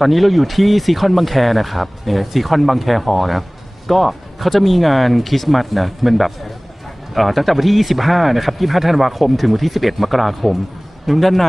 ตอนนี้เราอยู่ที่ซีคอนบางแคนะครับเนี่ยซีคอนบางแคฮอลนะก็เขาจะมีงานคริสต์มาสนะมันแบบตั้งแต่วันที่ 25 นะครับ 25 ธันวาคมถึงวันที่ 11 มกราคมนู่นด้านใน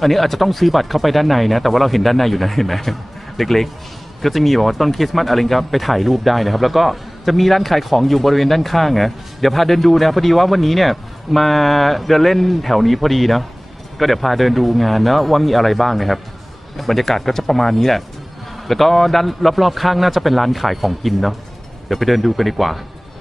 อันนี้อาจจะต้องซื้อบัตรเข้าไปด้านในนะ แต่ว่าเราเห็นด้านในอยู่นะเห็นไหมเล็กๆ ก็จะมีแบบว่าต้นคริสต์มาสอะไรก็ไปถ่ายรูปได้นะครับ แล้วก็จะมีร้านขายของอยู่บริเวณด้านข้างนะเดี๋ยวพาเดินดูนะพอดีว่าวันนี้เนี่ยมาเดินเล่นแถวนี้พอดีนะก็เดี๋ยวพาเดินดูงานนะว่ามีอะไรบ้างนะครับ บรรยากาศก็จะประมาณนี้แหละ แล้วก็ด้านรอบๆข้างน่าจะเป็นร้านขายของกินเนาะเดี๋ยวไปเดินดูกันดีกว่า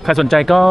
ใครสนใจก็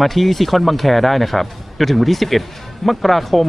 มาที่ซีคอนบางแคได้นะครับจนถึงวันที่ 11 มกราคม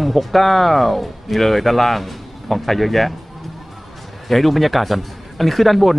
69 นี่เลยด้านล่างของขายเยอะแยะเดี๋ยวให้ดูบรรยากาศก่อน อันนี้คือด้านบน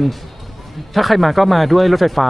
ถ้าใครมาก็มาด้วยรถไฟฟ้า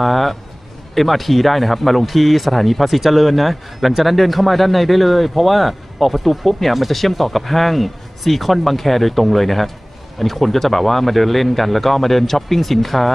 MRT ได้นะครับ มาลงที่สถานีภาษีเจริญนะ หลังจากนั้นเดินเข้ามาด้านในได้เลย เพราะว่าออกประตูปุ๊บเนี่ยมันจะเชื่อมต่อกับห้างซีคอนบางแคโดยตรงเลยนะฮะ อันนี้คนก็จะแบบว่ามาเดินเล่นกันแล้วก็มาเดินช้อปปิ้งสินค้า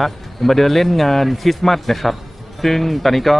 มาเดินเล่นงานคริสต์มาสนะครับ ซึ่งตอนนี้ก็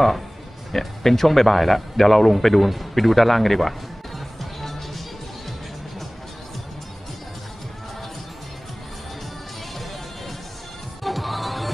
เนี่ยเป็นช่วงบ่ายๆแล้ว เดี๋ยวเราลงไปดูไปดูด้านล่างกันดีกว่า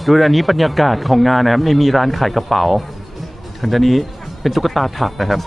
ดูอันนี้บรรยากาศของงานนะครับในมีร้านขายกระเป๋าทางด้านนี้เป็นตุ๊กตาถักนะครับ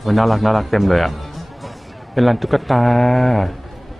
โอ้ยน่ารักน่ารักเต็มเลยอะ เป็นร้านตุ๊กตา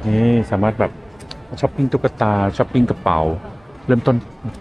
นี่สามารถแบบช้อปปิ้งตุ๊กตาช้อปปิ้งกระเป๋า เริ่มต้น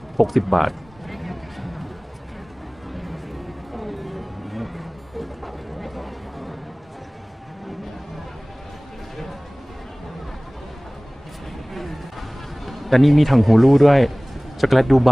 60 บาท แต่นี่มีถังหูรูด้วยช็อกโกแลตดูไบ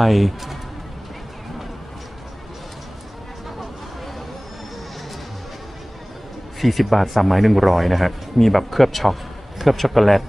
40 บาทสามไม้ 100 นะฮะ มีแบบเคลือบช็อกเคลือบช็อกโกแลต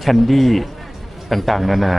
แคนดี้ต่างๆ นานา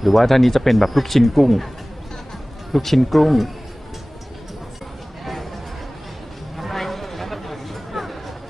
หรือว่าท่านนี้จะเป็นแบบลูกชิ้นกุ้ง ลูกชิ้นกุ้ง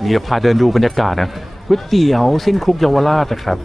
นี่เดี๋ยวพาเดินดูบรรยากาศนะก๋วยเตี๋ยวเส้นคลุกเยาวราชนะครับ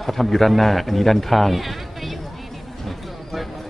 เขาทำอยู่ด้านหน้า อันนี้ด้านข้าง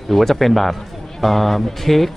หรือว่าจะเป็นแบบเเค้ก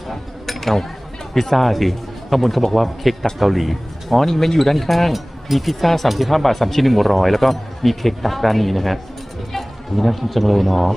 เอาพิซซ่าสิ ข้างบนเขาบอกว่าเค้กตักเกาหลี อ๋อ นี่มันอยู่ด้านข้าง มีพิซซ่า 35 บาท 3 ชิ้น 100 แล้วก็มีเค้กตักด้านนี้นะฮะนี่น่ากินจังเลยเนาะ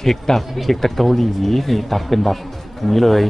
เค้กตัก เค้กตักเกาหลี นี่ตักเป็นแบบอย่างนี้เลย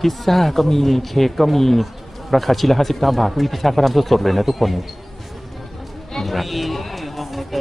พิซซ่าก็มี เค้กก็มี ราคาชิ้นละ 59 บาทมีพิซซ่าเขาทำสดๆเลยนะทุกคนนี่นะ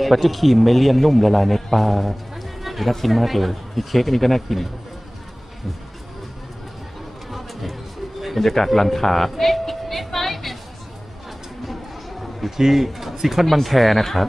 บัตเตอร์ครีมไม่เลียนนุ่มละลายในปลาน่ากินมากเลย มีเค้กอันนี้ก็น่ากิน บรรยากาศร้านค้าอยู่ที่ซีคอนบางแคนะครับ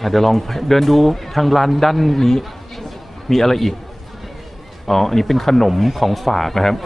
อะเดี๋ยวลองเดินดูทางร้านด้านนี้มีอะไรอีก อ๋อ อันนี้เป็นขนมของฝากนะครับ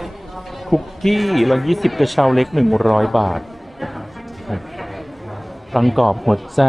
คุกกี้ร้อยยี่สิบกระเช้าเล็กหนึ่งร้อยบาทตังกรอบหัวใจ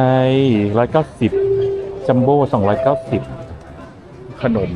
ร้อยเก้าสิบจัมโบ้สองร้อยเก้าสิบขนม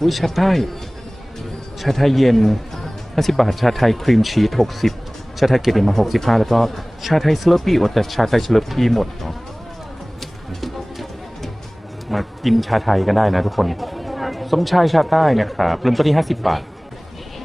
อุ้ยชาใต้ชาไทยเย็น 50 บาท ชาไทยครีมชีส60 ชาไทยเกรดเอ็มมา 65 แล้วก็ชาไทยสเลอร์ปี้โอ้แต่ชาไทยสเลอร์ปี้หมดเนาะมากินชาไทยกันได้นะทุกคนสมชายชาใต้เนี่ยครับเริ่มต้นที่ 50 บาท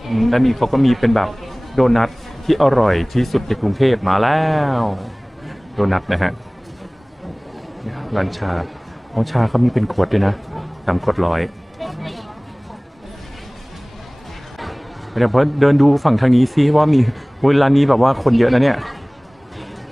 อืมด้านนี้เขาก็มีเป็นแบบโดนัทที่อร่อยที่สุดในกรุงเทพมาแล้ว โดนัทนะฮะร้านชาของชาเขามีเป็นขวดด้วยนะสามขวดร้อย เดี๋ยวพอเดินดูฝั่งทางนี้ซิว่ามีโอ้ยร้านนี้แบบว่าคนเยอะนะเนี่ย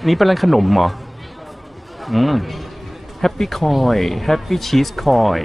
นี่เป็นร้านขนมเหรอ อืมแฮปปี้คอยแฮปปี้ชีสคอย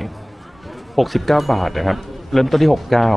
หกสิบเก้าบาทนะครับ เริ่มต้นที่หกเก้า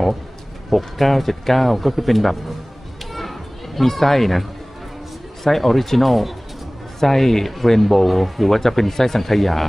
หกเก้าเจ็ดเก้าก็คือเป็นแบบ มีไส้นะ ไส้ออริจินอลไส้เรนโบว์หรือว่าจะเป็นไส้สังขยา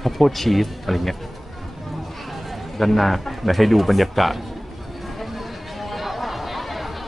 ข้าวโพดชีสอะไรเงี้ยด้านหน้าเดี๋ยวให้ดูบรรยากาศ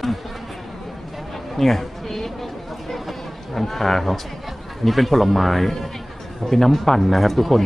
อืม นี่ไงร้านค้าเขาอันนี้เป็นผลไม้เป็นน้ำปั่นนะครับ ทุกคน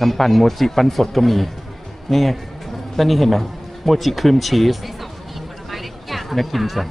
น้ำปั่นโมจิปั้นสดก็มี นี่ไงด้านนี้เห็นไหมโมจิครีมชีสน่ากินจัง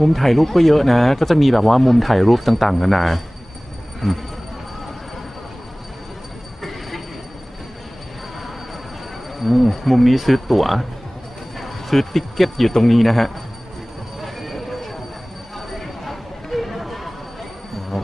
มุมถ่ายรูปก็เยอะนะ ก็จะมีแบบว่ามุมถ่ายรูปต่างๆนานาอืมอื มุมนี้ซื้อตั๋ว ซื้อติ๊กเก็ตอยู่ตรงนี้นะฮะ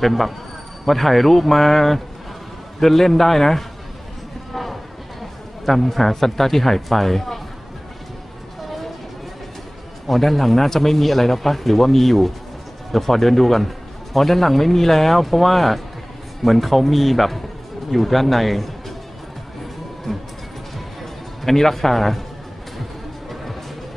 เป็นแบบมาถ่ายรูปมาเดินเล่นได้นะตามหาซันต้าที่หายไป อ๋อ ด้านหลังน่าจะไม่มีอะไรแล้วปะหรือว่ามีอยู่ เดี๋ยวขอเดินดูกัน อ๋อ ด้านหลังไม่มีแล้ว เพราะว่าเหมือนเขามีแบบอยู่ด้านใน อันนี้ราคา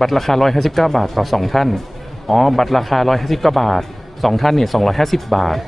บัตรราคา 159 บาทต่อสองท่าน อ๋อ บัตรราคา 159บาทสองท่านเนี่ย250 บาท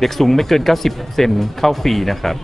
เด็กสูงไม่เกิน 90 เซนเข้าฟรีนะครับ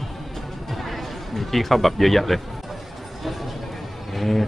มีที่เข้าแบบเยอะแยะเลย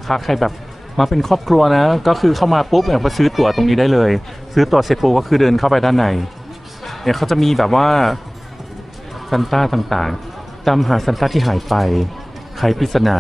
ค่าใครแบบมาเป็นครอบครัวนะ ก็คือเข้ามาปุ๊บเนี่ยมาซื้อตั๋วตรงนี้ได้เลย ซื้อตั๋วเสร็จปุ๊บก็คือเดินเข้าไปด้านในเนี่ยเขาจะมีแบบว่าซันต้าต่างๆ ตามหาซันต้าที่หายไป ไขปริศนา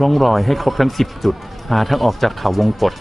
ร่องรอยให้ครบทั้ง 10 จุด หาทางออกจากเขาวงกฏ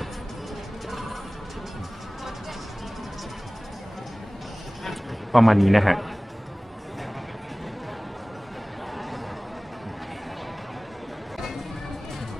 ประมาณนี้นะฮะ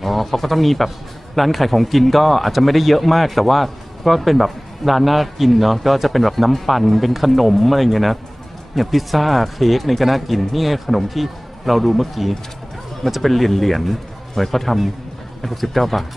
อ๋อเขาก็ต้องมีแบบร้านขายของกินก็อาจจะไม่ได้เยอะมาก แต่ว่าก็เป็นแบบร้านน่ากินเนาะก็จะเป็นแบบน้ำปั่นเป็นขนมอะไรเงี้ยนะอย่างพิซซ่าเค้กนี่ก็น่ากินนี่ไงขนมที่เราดูเมื่อกี้ มันจะเป็นเหรียญเหรียญเหมือนเขาทำให้หกสิบเก้าบาท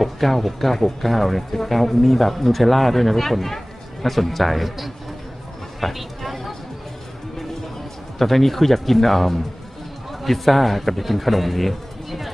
หกเก้าหกเก้าหกเก้าเนี่ยเจ็ดเก้ามีแบบนูเทลล่าด้วยนะทุกคนน่าสนใจไปตอนนี้คืออยากกินอ่าพิซซ่ากับอยากกินขนมนี้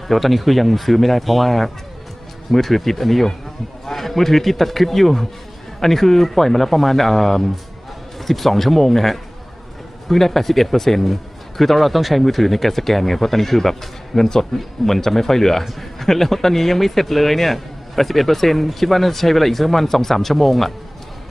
เดี๋ยวตอนนี้คือยังซื้อไม่ได้เพราะว่ามือถือติดอันนี้อยู่ มือถือติดตัดคลิปอยู่ อันนี้คือปล่อยมาแล้วประมาณอ่า12 ชั่วโมงนะฮะ เพิ่งได้ 81เปอร์เซ็นต์ คือตอนเราต้องใช้มือถือในการสแกนไงเพราะตอนนี้คือแบบเงินสดเหมือนจะไม่ค่อยเหลือ แล้วตอนนี้ยังไม่เสร็จเลยเนี่ย81เปอร์เซ็นคิดว่าน่าจะใช้เวลาอีกสักประมาณ2-3ชั่วโมงอะ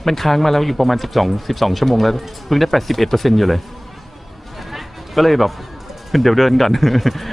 มันค้างมาแล้วอยู่ประมาณ 12 12 ชั่วโมงแล้วเพิ่งได้ 81เปอยู่เลย ก็เลยแบบเดี๋ยวเดินก่อน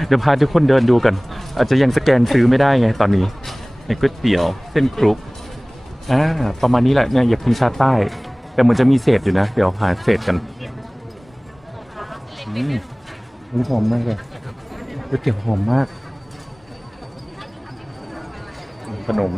เดี๋ยวพาทุกคนเดินดูกัน อาจจะยังสแกนซื้อไม่ได้ไงตอนนี้ก๋วยเตี๋ยวเส้นครุกอ่าประมาณนี้แหละเนี่ยอย่าพิมชาใต้ แต่เหมือนจะมีเศษอยู่นะ เดี๋ยวหาเศษกัน อืมอุ๊ยหอมมากเลยก๋วยเตี๋ยวหอมมาก ขนม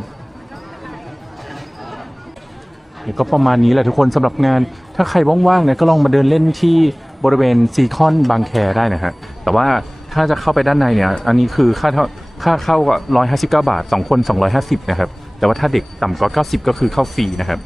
เดี๋ยวก็ประมาณนี้แหละทุกคนสำหรับงาน ถ้าใครว่างๆเนี่ยก็ลองมาเดินเล่นที่บริเวณซีคอนบางแคได้นะฮะ แต่ว่าถ้าจะเข้าไปด้านในเนี่ย อันนี้คือค่าเท่าค่าเข้าก็ร้อยห้าสิบเก้าบาทสองคนสองร้อยห้าสิบนะครับ แต่ว่าถ้าเด็กต่ำกว่าเก้าสิบก็คือเข้าฟรีนะครับ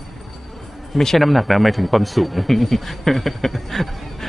ไม่ใช่น้ำหนักนะหมายถึงความสูง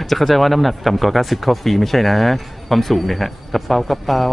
จะเข้าใจว่าน้ำหนักต่ำกว่า90เข้าฟรีไม่ใช่นะ ความสูงเนี่ยฮะกระเป๋ากระเป๋า